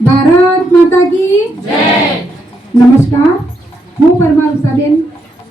ભારત માતા કી નમસ્કાર. હું પરમાર ઉષાબેન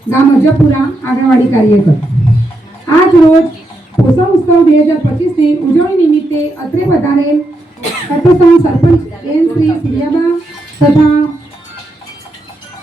ગામ અજપુરા આંગણવાડી કાર્યકર. આજ રોજ પોષણ ઉત્સવ બે હજાર પચીસની ઉજવણી નિમિત્તે અત્રે પધારેલ કટોસણ સરપંચ બેન શ્રી સિરિયાબા તથા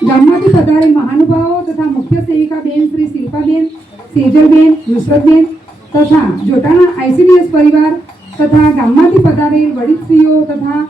ગામમાંથી પધારેલ મહાનુભાવો તથા મુખ્ય સેવિકા બેન શ્રી શિલ્પાબેન સેજલબેન નુસરતબેન તથા જોટાણા આઈસીડીએસ પરિવાર તથા ગામમાંથી પધારેલ વડીલશ્રીઓ તથા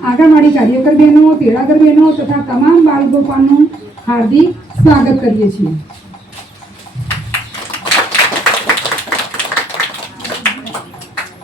આંગણવાડી કાર્યકર બહેનો તેડાગર બહેનો તથા તમામ બાળકોનું હાર્દિક સ્વાગત કરીએ છીએ.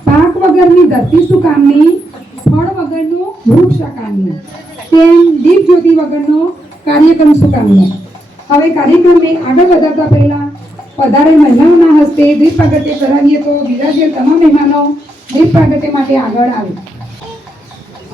પાક વગરની ધરતી સુકામની, ફળ વગરનો વૃક્ષ શું તેમ દીપ જ્યોતિ વગરનો કાર્યક્રમ સુકામનો. કામનો હવે કાર્યક્રમને આગળ વધારતા પહેલા પધારે મહિલાઓના હસ્તે દીપ પ્રાગટ્ય કરાવીએ તો બિરાજેલ તમામ મહેમાનો દીપ પ્રાગટ્ય માટે આગળ આવે.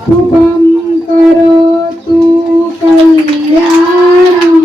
શુભમ કરોતુ કલ્યાણમ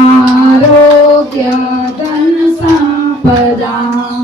આરોગ્ય ધન સંપદા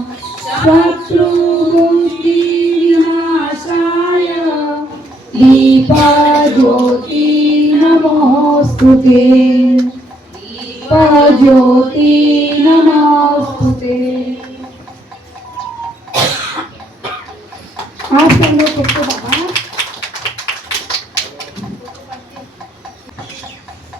શત્રુબુદ્ધિ વિનાશાય દીપજ્યોતિ નમોસ્તુતે દીપજ્યોતિ નમોસ્તુતે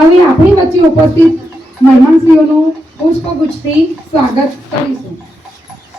હવે આપણી વચ્ચે ઉપસ્થિત મહેમાનશ્રીઓનું પુષ્પગુચ્છથી સ્વાગત કરીશું.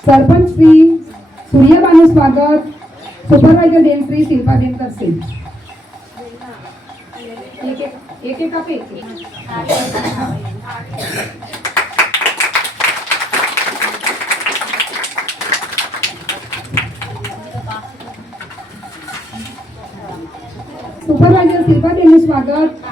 સરપંચ શ્રી સૂર્યાબાનું સ્વાગત સુપરવાઇઝર બેન શ્રી શિલ્પાબેન કરશે. એક આપે. સુપરવાઇઝર શિલ્પાબેનનું સ્વાગત.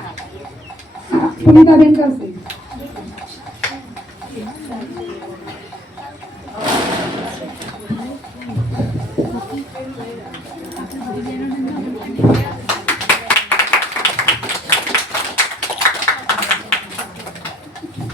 આ, પુનિતાબેન કરશે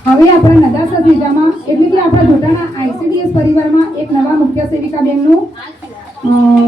હવે આપણા નદાસા ત્રીજામાં એટલે કે આપણા જોટાના આઈસીડીએસ પરિવારમાં એક નવા મુખ્ય સેવિકા બેનનું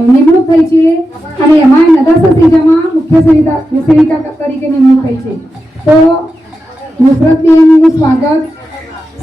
નિમણૂક થઈ છે અને એમાં નદાસા ત્રીજામાં મુખ્ય સેવિકા સેવિકા તરીકે નિમણૂક થઈ છે. તો નુસરત બેનનું સ્વાગત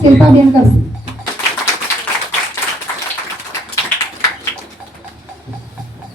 શિલ્પાબેન કરશે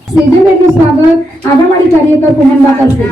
સેજલબેનનું સ્વાગત આંગણવાડી કાર્યકર પૂનમબા કરશે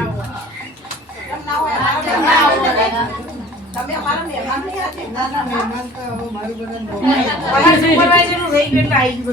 supervisor નું રહી ગયું આવી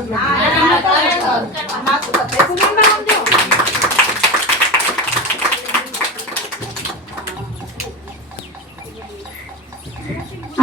ગયું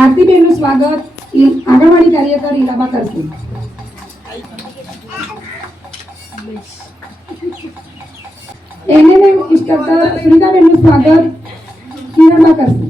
બધું. આમાં તો બધે સુગંધમાં સમજો. આરતીબેનનું સ્વાગત ઈ- આંગણવાડી કાર્યકર ઈલાબા કરશે એનએનએમ ઇન્સ્ટ્રક્ટર સુનિતાબેનનું સ્વાગત કિરણબા કરશે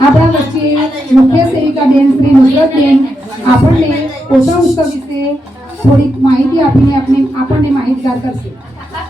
આપણા વચ્ચે મુખ્ય સેવિકા બેન શ્રી નુસરત બેન આપણને પોષણ ઉત્સવ વિશે થોડીક માહિતી આપીને આપણે આપણને માહિતગાર કરશે.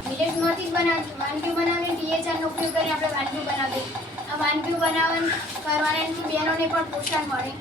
મિલેટમાંથી બનાવી વાનગીઓ બનાવીને ડીએચઆરનો ઉપયોગ કરીને આપણે વાનગીઓ બનાવીએ. આ વાનગીઓ બનાવવાની કરવાનાથી પણ પોષણ મળે.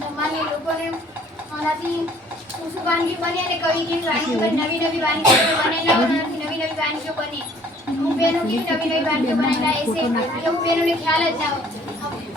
જમવાની લોકોને આનાથી શું વાનગી બને અને કઈ બને. નવી નવી વાનગીઓ બનેલા નવી નવી વાનગીઓ બને. નવી નવી વાનગીઓ એટલે હું બહેનોને ખ્યાલ જ ના હોય.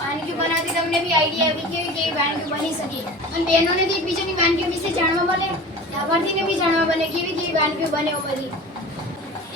વાનગી બનાવતી તમને બી આઈડિયા આવી કેવી કે વાનગીઓ બની શકે. અને બહેનોને બી એકબીજાની વાનગીઓ વિશે જાણવા મળે, લાભાર્થીને બી જાણવા મળે કેવી કેવી વાનગીઓ બને એવું બધી.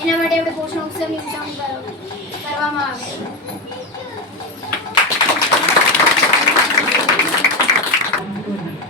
એના માટે આપણે પોષણ ઉત્સવની ઉજવણી કરવામાં આવે.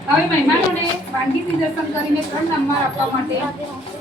હવે મહેમાનોને વાનગીથી દર્શન કરીને ત્રણ નંબર આપવા માટે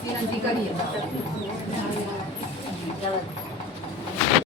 વિનંતી કરીએ.